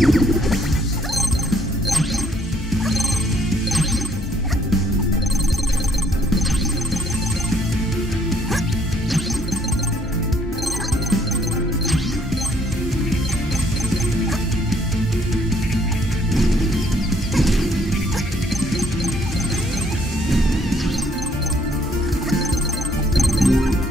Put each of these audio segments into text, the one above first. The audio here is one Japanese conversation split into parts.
you.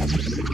you